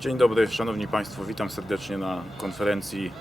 Dzień dobry, Szanowni Państwo, witam serdecznie na konferencji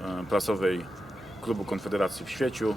e, prasowej Klubu Konfederacji w Świeciu.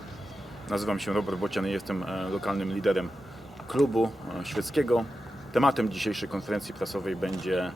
Nazywam się Robert Bocian i jestem e, lokalnym liderem klubu e, świeckiego. Tematem dzisiejszej konferencji prasowej będzie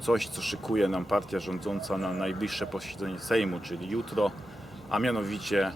coś, co szykuje nam partia rządząca na najbliższe posiedzenie Sejmu, czyli jutro, a mianowicie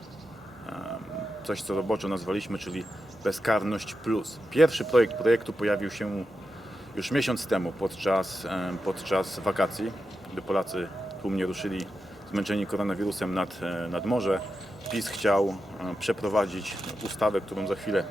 coś, co roboczo nazwaliśmy, czyli Bezkarność Plus. Pierwszy projekt projektu pojawił się już miesiąc temu podczas, podczas wakacji, gdy Polacy tłumnie ruszyli zmęczeni koronawirusem nad, e, nad morze. PiS chciał e, przeprowadzić ustawę, którą za chwilę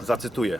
zacytuję,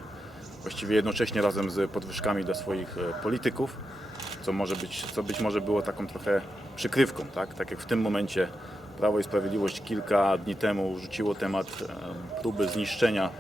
właściwie jednocześnie razem z podwyżkami dla swoich e, polityków, co, może być, co być może było taką trochę przykrywką, tak? tak jak w tym momencie Prawo i Sprawiedliwość kilka dni temu rzuciło temat próby zniszczenia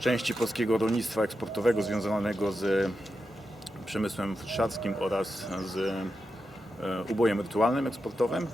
części polskiego rolnictwa eksportowego związanego z przemysłem futrzarskim oraz z e, ubojem rytualnym eksportowym.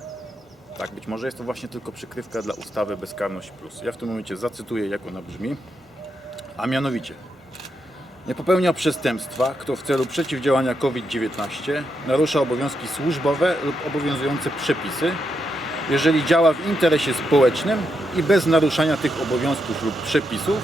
Tak, być może jest to właśnie tylko przykrywka dla ustawy Bezkarność Plus. Ja w tym momencie zacytuję, jak ona brzmi, a mianowicie nie popełnia przestępstwa, kto w celu przeciwdziałania COVID-19 narusza obowiązki służbowe lub obowiązujące przepisy, jeżeli działa w interesie społecznym i bez naruszania tych obowiązków lub przepisów,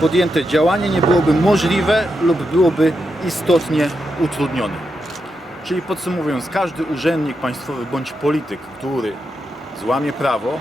podjęte działanie nie byłoby możliwe lub byłoby istotnie utrudnione. Czyli podsumowując, każdy urzędnik państwowy bądź polityk, który złamie prawo,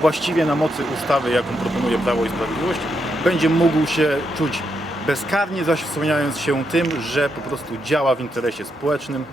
właściwie na mocy ustawy, jaką proponuje Prawo i Sprawiedliwość, będzie mógł się czuć bezkarnie, zaś wspomniając się tym, że po prostu działa w interesie społecznym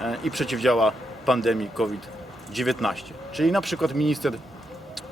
e, i przeciwdziała pandemii COVID-19. Czyli na przykład minister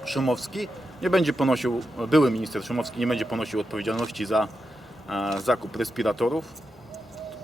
Szumowski nie będzie ponosił, były minister Szumowski nie będzie ponosił odpowiedzialności za e, zakup respiratorów,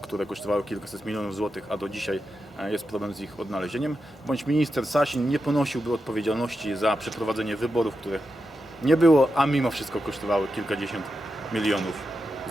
które kosztowały kilkaset milionów złotych, a do dzisiaj e, jest problem z ich odnalezieniem, bądź minister Sasin nie ponosiłby odpowiedzialności za przeprowadzenie wyborów, które nie było, a mimo wszystko kosztowały kilkadziesiąt milionów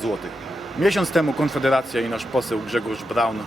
złotych. Miesiąc temu Konfederacja i nasz poseł Grzegorz Braun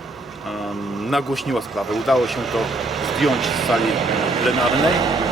nagłośniła sprawę. Udało się to zdjąć z sali plenarnej.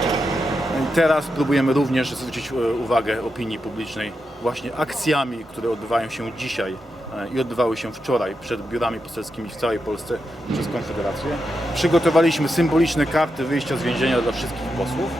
Teraz próbujemy również zwrócić e, uwagę opinii publicznej właśnie akcjami, które odbywają się dzisiaj e, i odbywały się wczoraj przed biurami poselskimi w całej Polsce przez Konfederację. Przygotowaliśmy symboliczne karty wyjścia z więzienia dla wszystkich posłów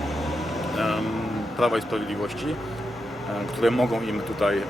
Prawa i Sprawiedliwości, em, które mogą im tutaj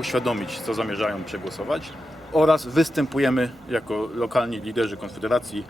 uświadomić, co zamierzają przegłosować. Oraz występujemy jako lokalni liderzy Konfederacji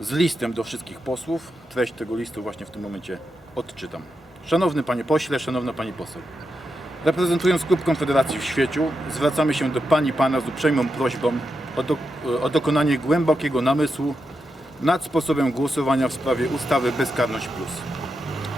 z listem do wszystkich posłów. Treść tego listu właśnie w tym momencie odczytam. Szanowny Panie Pośle, Szanowna Pani Poseł. Reprezentując Klub Konfederacji w Świeciu, zwracamy się do Pani Pana z uprzejmą prośbą o, do, o dokonanie głębokiego namysłu nad sposobem głosowania w sprawie ustawy Bezkarność Plus.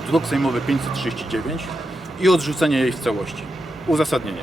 Druk sejmowy 539 i odrzucenie jej w całości. Uzasadnienie.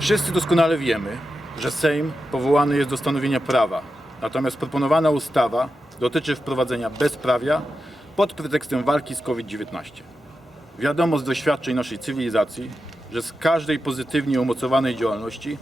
Wszyscy doskonale wiemy, że Sejm powołany jest do stanowienia prawa, natomiast proponowana ustawa dotyczy wprowadzenia bezprawia pod pretekstem walki z COVID-19. Wiadomo z doświadczeń naszej cywilizacji, że z każdej pozytywnie umocowanej działalności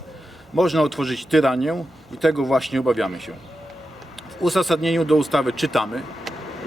można utworzyć tyranię i tego właśnie obawiamy się. W uzasadnieniu do ustawy czytamy,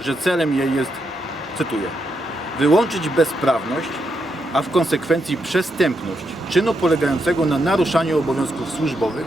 że celem jej jest, cytuję, wyłączyć bezprawność, a w konsekwencji przestępność czynu polegającego na naruszaniu obowiązków służbowych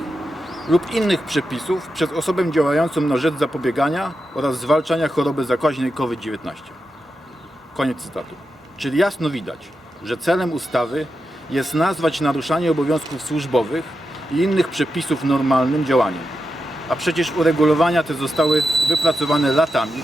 lub innych przepisów przez osobę działającą na rzecz zapobiegania oraz zwalczania choroby zakaźnej COVID-19. Koniec cytatu. Czyli jasno widać, że celem ustawy jest nazwać naruszanie obowiązków służbowych i innych przepisów normalnym działaniem. A przecież uregulowania te zostały wypracowane latami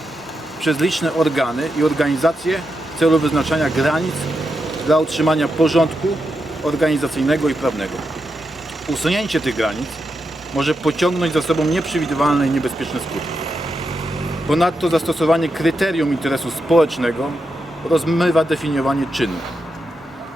przez liczne organy i organizacje w celu wyznaczania granic dla utrzymania porządku organizacyjnego i prawnego. Usunięcie tych granic może pociągnąć za sobą nieprzewidywalne i niebezpieczne skutki. Ponadto zastosowanie kryterium interesu społecznego rozmywa definiowanie czynu.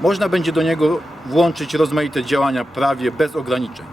Można będzie do niego włączyć rozmaite działania prawie bez ograniczeń.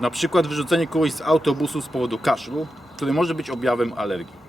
Na przykład wyrzucenie kogoś z autobusu z powodu kaszlu, który może być objawem alergii.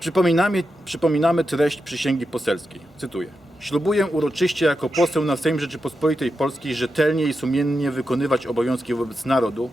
Przypominamy, przypominamy treść przysięgi poselskiej. Cytuję. Ślubuję uroczyście jako poseł na Sejm Rzeczypospolitej Polskiej rzetelnie i sumiennie wykonywać obowiązki wobec narodu,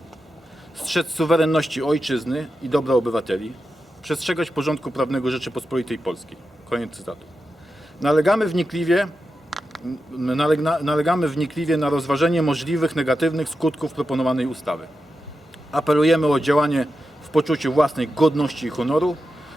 strzec suwerenności ojczyzny i dobra obywateli, przestrzegać porządku prawnego Rzeczypospolitej Polskiej. Koniec cytatu. Nalegamy wnikliwie, nalegna, nalegamy wnikliwie na rozważenie możliwych negatywnych skutków proponowanej ustawy. Apelujemy o działanie w poczuciu własnej godności i honoru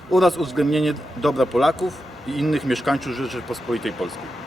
oraz uwzględnienie dobra Polaków i innych mieszkańców Rzeczypospolitej Polskiej.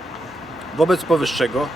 Wobec powyższego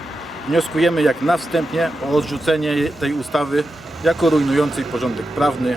wnioskujemy jak następnie o odrzucenie tej ustawy jako rujnującej porządek prawny.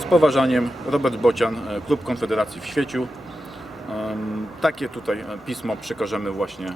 Z poważaniem Robert Bocian, e, Klub Konfederacji w Świeciu. Takie tutaj e, pismo przekażemy właśnie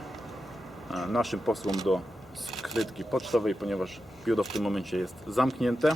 e, naszym posłom do skrytki pocztowej, ponieważ biuro w tym momencie jest zamknięte.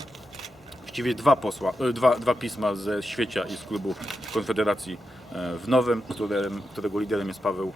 Właściwie dwa, posła, dwa, dwa pisma ze Świecia i z klubu Konfederacji w Nowym, którym, którego liderem jest Paweł,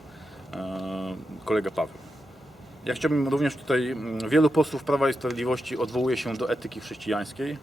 kolega Paweł. Ja chciałbym również tutaj, mm, wielu posłów Prawa i Sprawiedliwości odwołuje się do etyki chrześcijańskiej,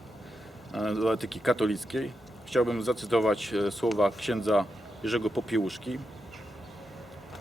e, do etyki katolickiej. Chciałbym zacytować e, słowa księdza Jerzego Popiełuszki.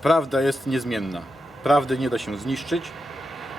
Prawda jest niezmienna. Prawdy nie da się zniszczyć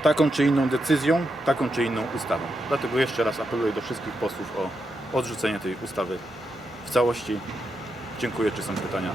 taką czy inną decyzją, taką czy inną ustawą. Dlatego jeszcze raz apeluję do wszystkich posłów o odrzucenie tej ustawy w całości. Dziękuję. Czy są pytania?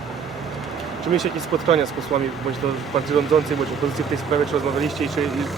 Czy mieliście jakieś spotkania z posłami, bądź to partii rządzącej, bądź opozycji w tej sprawie, czy rozmawialiście i czy,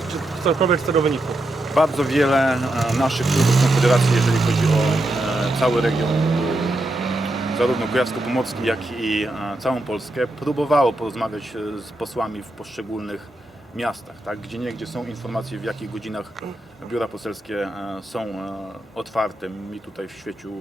czy cokolwiek z tego wynikło? Bardzo wiele e, naszych klubów Konfederacji, jeżeli chodzi o e, cały region, zarówno kujawsko-pomorski, jak i e, całą Polskę, próbowało porozmawiać z posłami w poszczególnych miastach, tak? gdzie nie, gdzie są informacje, w jakich godzinach biura poselskie są otwarte. Mi tutaj w świeciu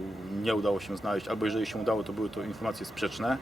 nie udało się znaleźć, albo jeżeli się udało, to były to informacje sprzeczne.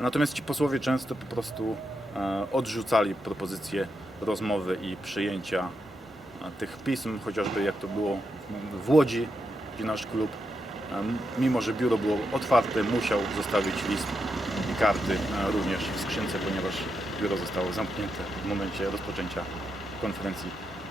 Natomiast ci posłowie często po prostu e, odrzucali propozycje rozmowy i przyjęcia e, tych pism, chociażby jak to było w Łodzi, gdzie nasz klub, em, mimo że biuro było otwarte, musiał zostawić list i karty e, również w skrzynce, ponieważ biuro zostało zamknięte w momencie rozpoczęcia konferencji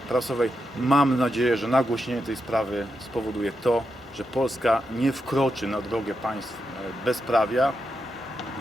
prasowej. Mam nadzieję, że nagłośnienie tej sprawy spowoduje to, że Polska nie wkroczy na drogę państw e, bezprawia,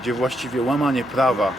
gdzie właściwie łamanie prawa e,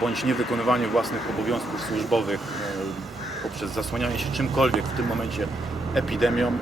bądź niewykonywanie własnych obowiązków służbowych e, poprzez zasłanianie się czymkolwiek, w tym momencie epidemią, em,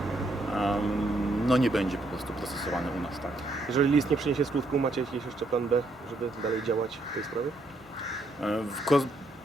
no nie będzie po prostu procesowane u nas tak. Jeżeli list nie przyniesie skutku, macie jakiś jeszcze plan B, żeby dalej działać w tej sprawie? E,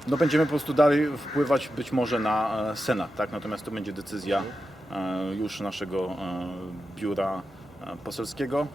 no będziemy po prostu dalej wpływać być może na Senat, tak? natomiast to będzie decyzja e, już naszego biura poselskiego.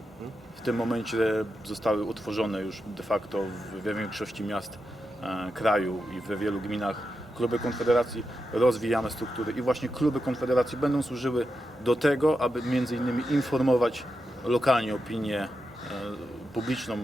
W tym momencie zostały utworzone już de facto we większości miast e, kraju i we wielu gminach kluby Konfederacji. Rozwijamy struktury i właśnie kluby Konfederacji będą służyły do tego, aby między innymi informować lokalnie opinię e, publiczną,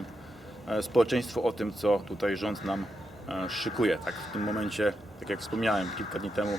e, społeczeństwo o tym, co tutaj rząd nam szykuje. Tak w tym momencie, tak jak wspomniałem kilka dni temu,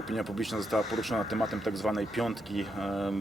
opinia publiczna została poruszona tematem tak zwanej piątki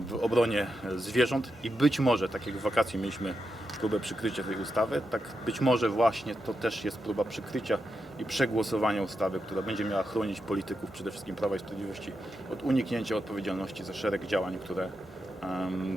w obronie zwierząt i być może, tak jak w wakacji mieliśmy próbę przykrycia tej ustawy, tak być może właśnie to też jest próba przykrycia i przegłosowania ustawy, która będzie miała chronić polityków, przede wszystkim Prawa i Sprawiedliwości, od uniknięcia odpowiedzialności za szereg działań, które,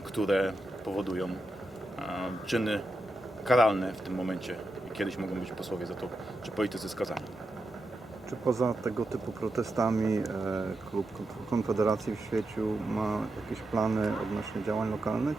które powodują czyny karalne w tym momencie. I kiedyś mogą być posłowie za to, czy politycy skazani. Czy poza tego typu protestami e, klub Kon- Konfederacji w świeciu ma jakieś plany odnośnie działań lokalnych?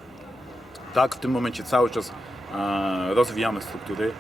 Tak, w tym momencie cały czas e, rozwijamy struktury.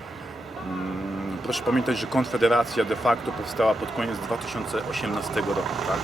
Mm, Proszę pamiętać, że Konfederacja de facto powstała pod koniec 2018 roku. Tak?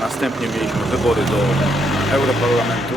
Następnie mieliśmy wybory do Europarlamentu,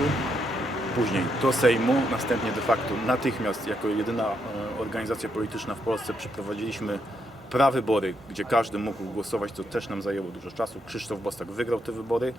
później do Sejmu, następnie de facto natychmiast jako jedyna e, organizacja polityczna w Polsce przeprowadziliśmy prawybory, gdzie każdy mógł głosować, co też nam zajęło dużo czasu. Krzysztof Bosak wygrał te wybory.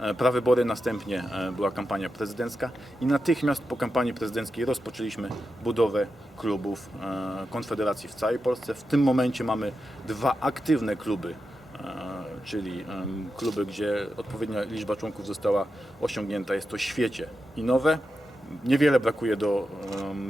E, Prawybory, następnie e, była kampania prezydencka i natychmiast po kampanii prezydenckiej rozpoczęliśmy budowę klubów e, Konfederacji w całej Polsce. W tym momencie mamy dwa aktywne kluby czyli kluby, gdzie odpowiednia liczba członków została osiągnięta. Jest to Świecie i Nowe. Niewiele brakuje do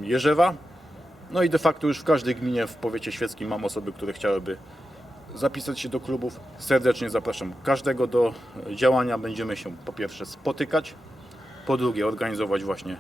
Jerzewa. No i de facto już w każdej gminie w powiecie świeckim mam osoby, które chciałyby zapisać się do klubów. Serdecznie zapraszam każdego do działania. Będziemy się po pierwsze spotykać, po drugie organizować właśnie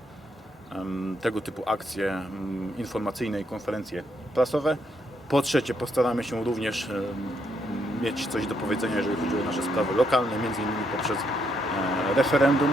tego typu akcje informacyjne i konferencje prasowe. Po trzecie postaramy się również mieć coś do powiedzenia, jeżeli chodzi o nasze sprawy lokalne, między innymi poprzez e, referendum.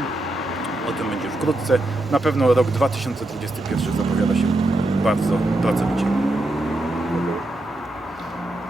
O tym będzie wkrótce. Na pewno rok 2021 zapowiada się bardzo pracowicie.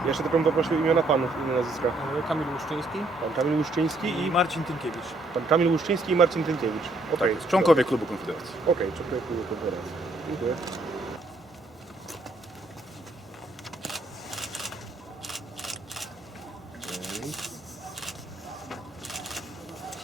Jeszcze tylko bym poprosił imiona panów, imię nazwiska. E, Kamil Łuszczyński Pan Kamil Łuszczyński i i Marcin Tynkiewicz. pan Kamil Łuszczyński i Marcin Tynkiewicz. Okej, Tak, członkowie klubu Konfederacji. Okej, członkowie klubu Konfederacji. Dziękuję.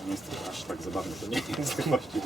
Nie jest to aż tak zabawne, to nie jest właściwie.